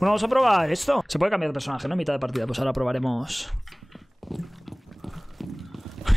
Bueno, vamos a probar esto. Se puede cambiar de personaje, ¿no? Mitad de partida. Pues ahora probaremos.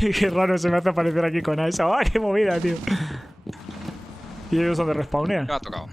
qué raro se me hace aparecer aquí con Ash. ¡Ah, qué movida, tío! Y ellos son de respawnear. Me ha tocado.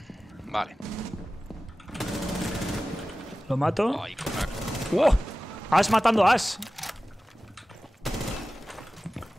Vale. Lo mato. Ay. ¡Wow! Ash matando a Ash.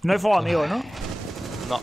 No hay fuego amigo, ¿no? No.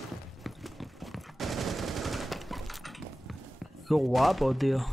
Qué guapo, tío.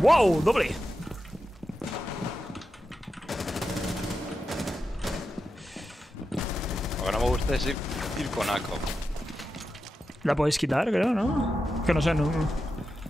¡Wow! ¡Doble! Lo que no me gusta es ir, ir con Aco. La podéis quitar, creo, ¿no? Que no sé, no.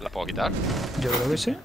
¿La puedo quitar? Yo creo que sí.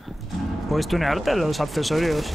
Puedes tunearte los accesorios.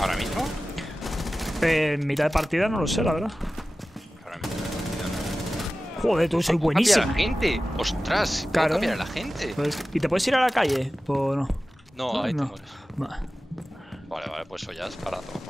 ¿Ahora mismo? Eh, en mitad de partida no lo sé, la verdad. Ahora mismo. Joder, tú soy ¿Cómo buenísimo. cambiar a la gente? ¡Ostras! ¿sí puedo Claro. cambiar a la gente? Pues, ¿Y te puedes ir a la calle? ¿O no? No, ahí no. te mueres. Va. Vale, vale, pues eso ya es para todo.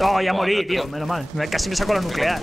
Oh, ya morí, tío. Menos mal. Casi me saco la nuclear.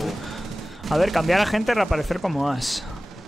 A ver, cambiar a gente, reaparecer como As.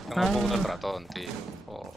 Tengo un poco Ah. del ratón, tío. Joder.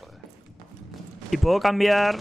Y puedo cambiar...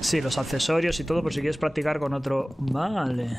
Sí, los accesorios y todo por si quieres practicar con otro... Vale.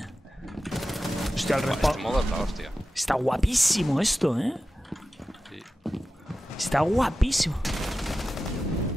Hostia, el respawn... este. Está guapísimo esto, ¿eh? Sí. Está guapísimo.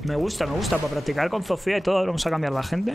Me gusta, me gusta. Para practicar con Sofía y todo. Vamos a cambiar la gente.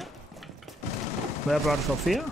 Voy a probar Sofía.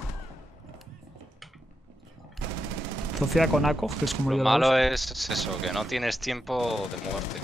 Sofía con Ako, que es como Lo yo malo es eso, que no tienes tiempo de muerte.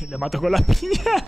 Le mato con la piña.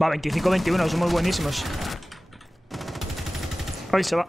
Va, 25-21, somos buenísimos. Ay, se va.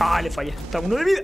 Ah, le fallé. Está uno de vida.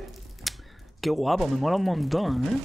Qué guapo, me mola un montón, ¿eh?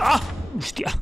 ¡Ah! ¡Hostia!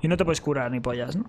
Y no te puedes curar ni pollas, ¿no?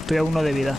Estoy a uno de vida.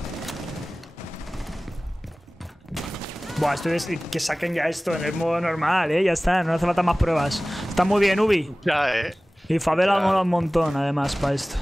Buah, esto es que saquen ya esto en el modo normal, ¿eh? Ya está, no hace falta más pruebas. Está muy bien, Ubi. Ya, eh. Y Favela Ya. mola un montón, además, para esto.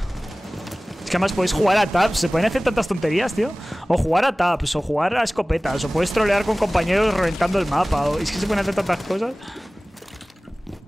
Es que además podéis jugar a taps. Se pueden hacer tantas tonterías, tío. O jugar a taps, o jugar a escopetas, o puedes trolear con compañeros reventando el mapa. O... Es que se pueden hacer tantas cosas.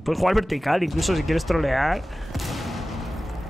Puedes jugar vertical, incluso si quieres trolear.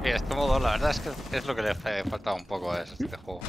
Y este modo, la verdad es que es lo que le fa- falta un poco a este juego.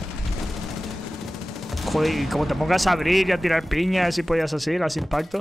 Joder, y como te pongas a abrir y a tirar piñas y pollas así, las impacto.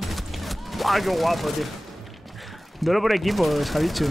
¡Guau, qué guapo, tío! Duelo por equipo, ha dicho.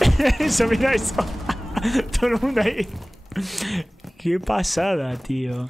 eso, mira eso. Todo el mundo ahí. Qué pasada, tío.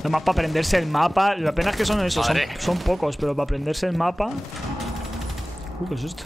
Además, para aprenderse el mapa. La pena es que son esos, son, pocos, pero para aprenderse el mapa. Uh, ¿qué es esto?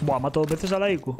Buah, mato dos veces a la IQ.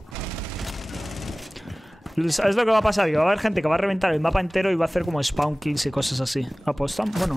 ¿Sabes lo que va a pasar? Que va a haber gente que va a reventar el mapa entero y va a hacer como spawn kills y cosas así. ¿Apostan? Bueno,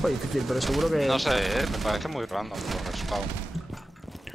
fue difícil, pero seguro que. No sé, eh, me parece muy random los respawn.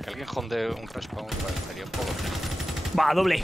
Que alguien honde un respawn parecería un poco. Va, doble.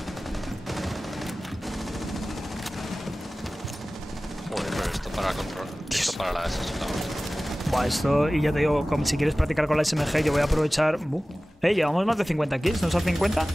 Joder, pero esto para control. Esto para la S es la hostia. Buah, esto. Y ya te digo, como si quieres practicar con la SMG, yo voy a aprovechar. Uh. Eh, llevamos más de 50 kills, ¿no son 50? Mm,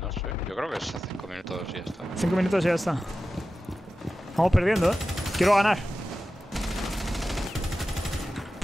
no sé, yo creo que es a 5 minutos y ya está. 5 minutos y ya está. Vamos perdiendo, ¿eh? Quiero ganar.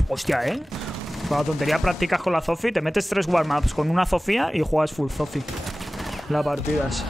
Hostia, ¿eh? La tontería practicas con la Zofi, te metes tres warm-ups con una Zofía y juegas full Zofi. Las partidas.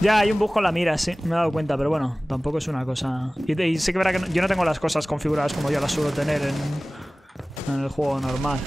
Ya, hay un bug con la mira, sí, me he dado cuenta, pero bueno, tampoco es una cosa... Y, y sí que verá que yo no tengo las cosas configuradas como yo las suelo tener en, en el juego normal.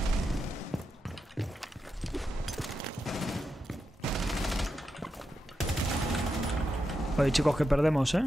Oye, chicos, que perdemos, ¿eh?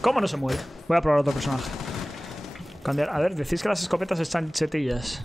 ¿Cómo no se muere? Voy a probar otro personaje. Cambiar. A ver, decís que las escopetas están chetillas.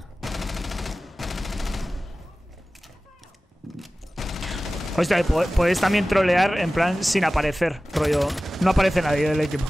Hostia, podéis también trolear en plan sin aparecer, rollo. No aparece nadie del equipo.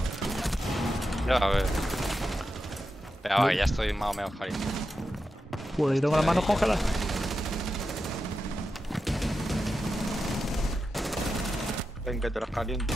Ya, a ver. Ya, va, ya estoy más o menos jalido. Joder, tengo las manos congeladas. Ven que te los caliento.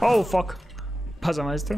Oh, fuck. Pasa, maestro.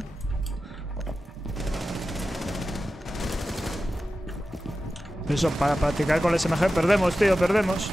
Eso, para practicar con el SMG perdemos, tío, perdemos.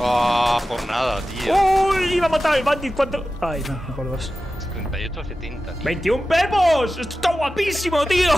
Ah, por nada, tío. ¡Uy! Iba a matar al bandit, ¿cuánto? Ay, no, no por dos. 38 70, tío. ¡21 pepos! ¡Esto está guapísimo, tío!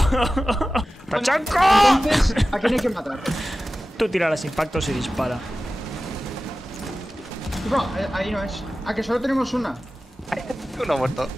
¡Tachanka! Entonces, ¿a quién hay que matar? Tú tira los impactos y dispara. No, eh, ahí no es. Ah, que solo tenemos una. Uno muerto.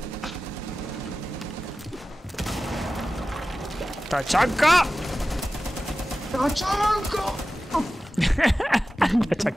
¡Tachanka!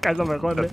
Es lo mejor, eh.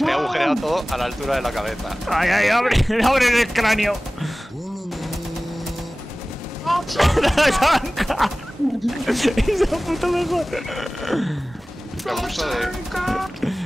Me he agujereado todo a la altura de la cabeza. ¡Ay, ay! ¡Abre! ¡Abre el cráneo! ¡Tachanka! ¡Es la puta mejor! Qué abuso de.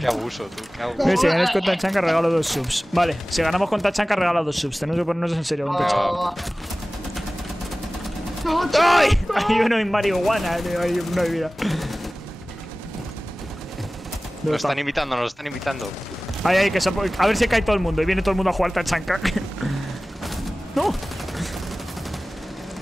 Qué abuso, tú. Qué abuso. Mira, si ganáis con Tachanka regalo dos subs. Vale, si ganamos con Tachanka regalo dos subs. Tenemos que ponernos en serio con Tachanka. ¡Tachanka! ¡Ay! Hay uno en marihuana, tío. Hay uno de vida. ¿Dónde Nos está? están invitando, nos están invitando. Ay, ay, que se A ver si cae todo el mundo y viene todo el mundo a jugar Tachanka. ¡No! O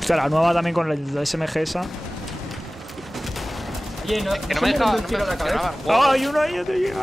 sea, la nueva también con la, SMG esa. Oye, ¿no, Que no no me deja. de No un tiro a la cabeza? Wow. ¡Ay, uno ahí ya te llega!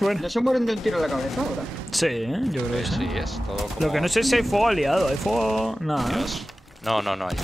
Bueno, ¿No se mueren de un tiro a la cabeza ahora? sí, ¿eh? yo creo que sí. Sí, es todo como. Lo que no sé es si hay fuego aliado. ¿Hay fuego...? Nada, ¿eh? Dios. No, no, no hay.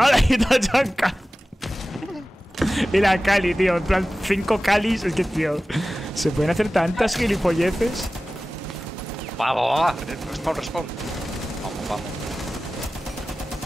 ¡Hala, ahí Tachanka! Y la Cali, tío. En plan, cinco Calis. Es que, tío, se pueden hacer tantas gilipolleces. Vamos, vamos. Respawn, respawn. Vamos, vamos.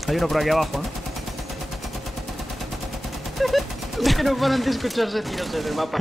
Hay uno por aquí abajo, ¿no? Es que no paran de escucharse tiros en el mapa.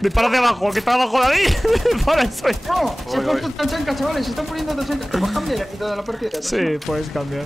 Dispara de abajo, que está abajo David. Para el suelo. ¡No! Se ha puesto uy. Tachanka, chavales. Se están poniendo Tachanka. Pues cambia y ha quitado la partida. Sí, puedes cambiar.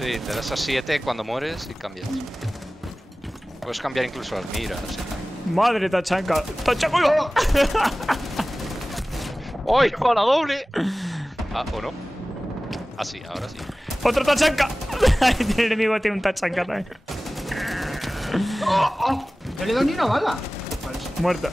Sí, te das a 7 cuando mueres y cambias. Puedes cambiar incluso las miras. Madre Tachanka. ¡Tachanka! ¡Uy! ¡Uy! ¡Con la doble! Ah, ¿o no? Ah, sí, ahora sí. ¡Otro tiene el enemigo tiene un Tachanka también. ¡Oh! ¡Oh! No le he dado ni una bala. Falso. Muerta.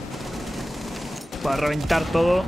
Para reventar todo.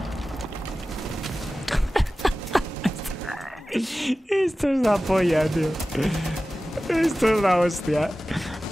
Esto es la polla, tío. Esto es la hostia.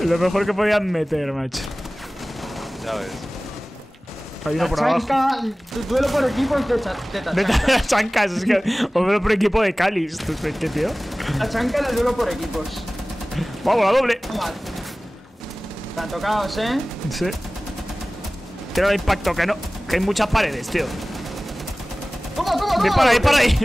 Lo mejor que podían meter, macho. Ya ves. Hay uno por abajo. Duelo por equipos de, cha- de De. Tachancas, es que. O veo por equipo de Calis. ¿Tú sabes qué, tío? Tachanka de duelo por equipos. Vamos, la doble. Toma. Están tocados, ¿eh? Sí. Tira el impacto, que no. Que hay muchas paredes, tío. ¡Toma, toma, toma! Dispara, dispara ahí.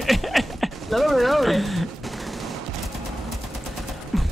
La doble, la doble.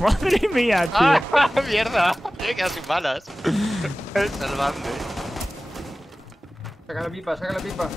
Madre mía, tío. ¡Ah! ¡Mierda! Me he quedado sin balas. Salvadme. Saca la pipa, saca la pipa.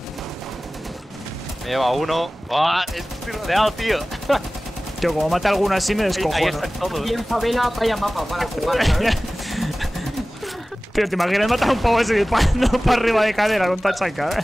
Me lleva uno. ¡Ah! Estoy rodeado, tío. Tío, como mata a alguno así me Ahí, descojono. ahí están todos. Bien favela, vaya mapa para jugar, ¿sabes? Tío, ¿te imaginas matar a un pavo ese disparando para arriba de cadera con tachanca? eh?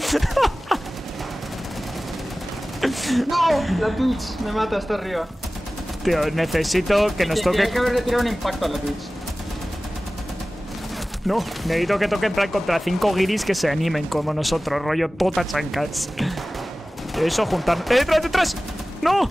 ¡No! La Twitch me mata hasta arriba. Tío, necesito que nos Tiene toque. que haberle tirado un impacto a la Twitch. No, necesito que toque en plan contra cinco guiris que se animen como nosotros, rollo tota chancas. Eso, juntar. ¡Eh, detrás, detrás! ¡No!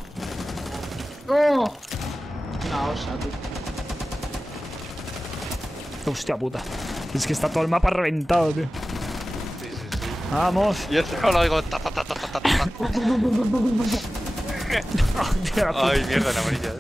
¡No! Una osa, tío. Hostia puta. Es que está todo el mapa reventado, tío. Sí, sí, sí. Vamos. Yo solo lo. Ta, ta, ta, puta. Ay, mierda, en amarillas.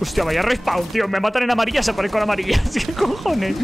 Hostia, vaya respawn, tío. Me matan en amarilla, se ponen con amarillas. ¿Qué cojones?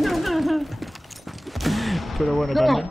Pero bueno, también.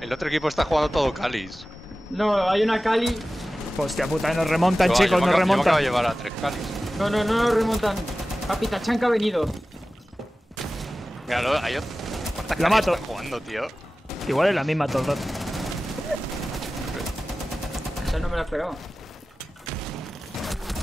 El otro equipo está jugando todo Calis. No, hay una Cali. Hostia puta, nos remontan, chicos, nos acabo- yo me acabo remontan. de llevar a tres Calis. No, no, no nos remontan. Papi, Tachanka ha venido. Míralo, hay otro. ¿Cuántas La mato. están jugando, tío? Igual es la misma todo el rato. Esa no me la esperaba.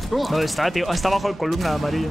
¿Dónde está, tío? Ah, está bajo el columna amarillo.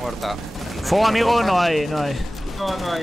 Muerta. Fuego amigo no hay, no hay. No, no hay.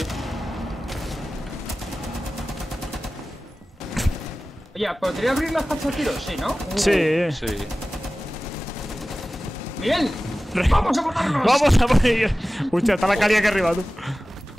Oye, ¿podría abrir las tiros? Sí, ¿no? Uh, Sí. Sí. ¡Miguel! ¡Vamos a matarnos! Vamos a por ellos. Hostia, está la cali aquí arriba, tú.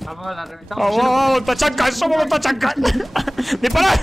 Vamos, la reventamos. Vamos, vamos, vamos, tachancas, somos los tachancas. ¡Disparad!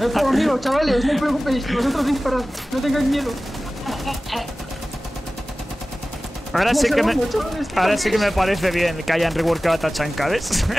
Es por conmigo, chavales, no os preocupéis, vosotros disparad, no tengáis miedo. Ahora sí que me, Vamos, chavales, ¿qué ahora sí que me parece bien que hayan reworkado a Tachanka, ¿ves?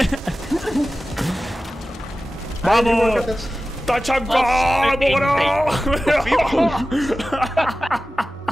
¡Vamos! ¡Tachanka! ¡Bro!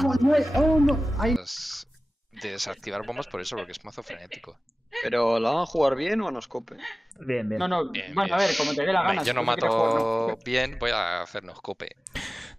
Oh, no, oh, no. Ay, Pues, de desactivar bombas por eso, porque es mazo frenético. Pero ¿la van a jugar bien o a noscope? Bien, bien. no, no, Bien, bueno, a ver, como te dé la gana. Yo no si jugar, mato no. bien, voy a hacernos cope.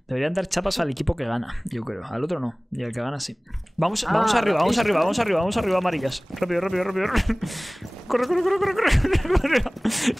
Deberían dar chapas al equipo que gana, yo creo. Al otro no. Y al que gana sí. Vamos, vamos Ah, arriba, vamos arriba, vamos arriba, vamos arriba, amarillas. Rápido, rápido, rápido. Corre, corre, corre, corre, corre, corre.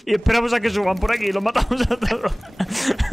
Y esperamos a que suban por aquí y los matamos a todos.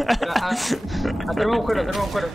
Hacer un agujero, hacer un agujero.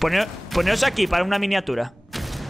Poneo- Poneos aquí para una miniatura.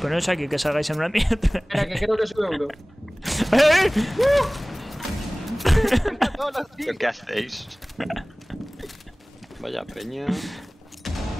Poneos aquí, que salgáis en una miniatura. Espera, que creo que sube uno. ¡Eh! ¿Pero qué hacéis? Vaya peña.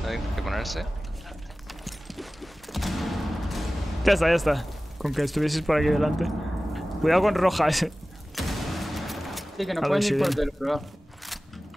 Hay que ponerse. Ya está, ya está. Con que estuvieseis por aquí delante. Cuidado con roja ese. Sí, que no A pueden ir por el pero.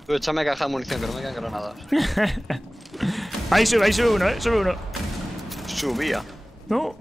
Tú échame caja de munición, que no me quedan granadas. Ahí sube, ahí sube uno, eh. Sube uno. Subía. No.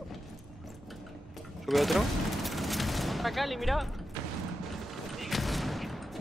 ¿Sube otro?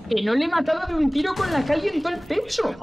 Que no le he matado de un tiro con la Cali en todo el pecho.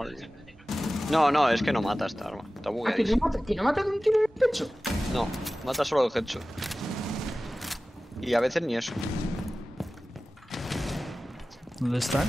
No, no, es que no mata esta arma. Está Ah, que no, mata, que no mata de un tiro en el pecho. No, mata solo el headshot. Y a veces ni eso. ¿Dónde están?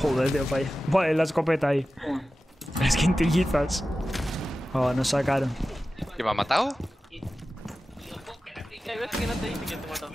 Joder, tío, falla. Vale, la escopeta ahí. Oh. Las quintillizas. Oh, nos sacaron. ¿Y me ha matado?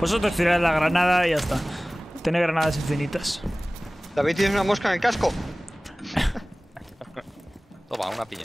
Vosotros tirad la granada y ya está. Tiene granadas infinitas. David, tienes una mosca en el casco. Toma, una piña.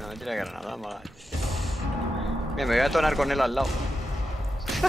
No, no tiene granada, mala. Bien, me voy a tonar con él al lado.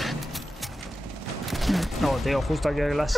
No, tío, justo aquí el glass.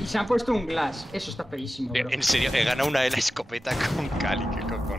Y se ha puesto un glass. Eso está feísimo, Eh, bro. En serio, he ganado una de la escopeta con Cali, qué cojones.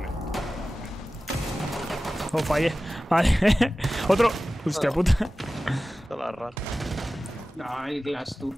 Oh, fallé. Vale. Otro. Hostia puta. Toda la rata. No, el glass, tú.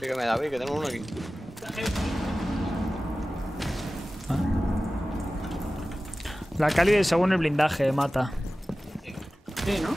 Dígame, David, que tenemos uno aquí. La Cali según el blindaje mata. Sí, ¿no?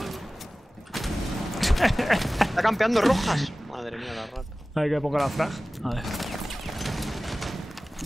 Está campeando rojas. Madre mía, la rata. A ver que ponga la frag. A ver.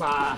Va.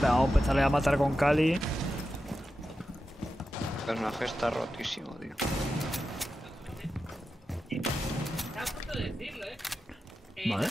Vamos a empezarle a matar con Cali. El personaje está rotísimo, tío. Vale.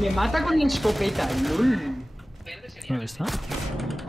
Me mata con la escopeta, lol. ¿Dónde está?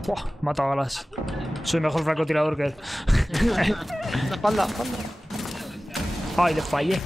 Buah, mata a Galas. Soy mejor francotirador que él. Espalda, espalda. Ay, le fallé.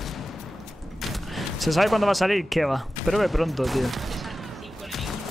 ¿Se sabe cuándo va a salir? ¿Qué va? Espero que pronto, tío.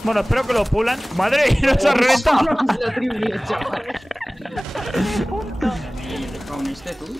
Bueno, espero que lo pulan. ¡Madre! ¡Nos ha reventado! la trivia, chaval. ¿Con tú?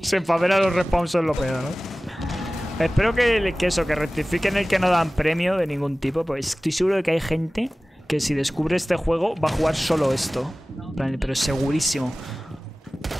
Se empavera los respawns en lo peor, ¿no? Espero que, que eso, que rectifiquen el que no dan premio de ningún tipo, pues estoy seguro de que hay gente que si descubre este juego va a jugar solo esto. Pero segurísimo.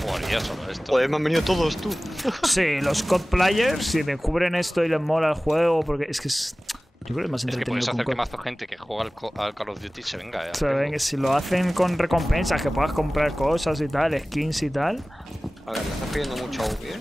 Jugaría solo esto. Joder, me han venido todos tú. Sí, los COD players, si descubren esto y les mola el juego, porque es que es. Yo creo que es más Es que entretenido. puedes hacer que mazo gente que juega al, co- al Call of Duty se venga, eh. O sea, ven que si lo hacen con recompensas, que puedas comprar cosas y tal, skins y tal. A ver, le estás pidiendo mucho a Ubi, ¿eh?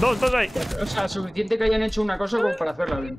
Dos, dos ahí. O sea, suficiente que hayan hecho una cosa como para hacerla bien.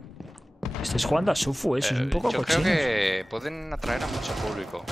Estáis jugando a Sufu, eso es un Eh, poco yo creo que pueden atraer a mucho público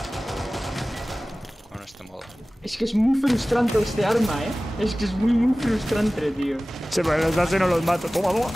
Es que es muy frustrante este arma, ¿eh? Es que es muy, muy frustrante, tío. Se me los das y no los mato. Toma, toma.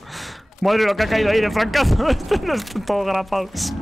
Madre lo que ha caído ahí de francazo. No están todos grapados.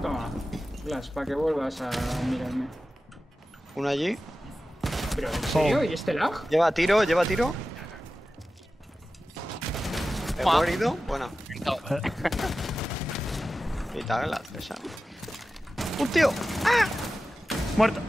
Toma. Glass, para que vuelvas a mirarme. Uno allí. ¿Pero en serio? ¿Y este lag? Lleva tiro, lleva tiro. He morido. Buena. Y tal, la esa. ¡Un tío! Muerto.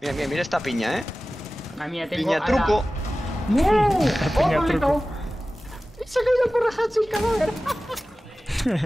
Mira, mira, mira esta piña, ¿eh? A mí ya tengo. Piña truco. ¡No! piña ¡Oh, me truco. cago! ¡Se ha caído por la hatch el cadáver!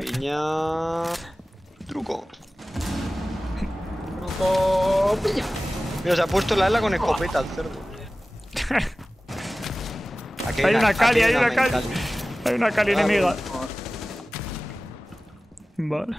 Piña. Truco. Truco. Pilla. Mira, se ha puesto la ala con escopeta al cerdo. Aquí Hay una Cali, hay una Cali. Hay una cali Ah, enemiga. Vale.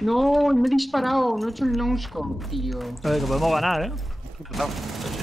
No, me he disparado. No he hecho el noscope, tío. A ver, que podemos ganar, ¿eh? No,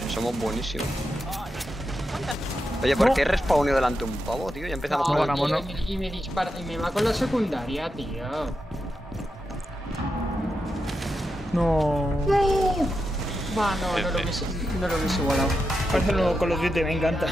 somos buenísimos. Oye, ¿por No. qué respawneo delante de un pavo, tío? Ya empezamos No, con ganamos, tío, y, me, y me dispara y me va con la secundaria, tío. No. Va, no, no lo hubiese, no lo hubiese igualado. Parece nuevo Call of Duty, me encanta.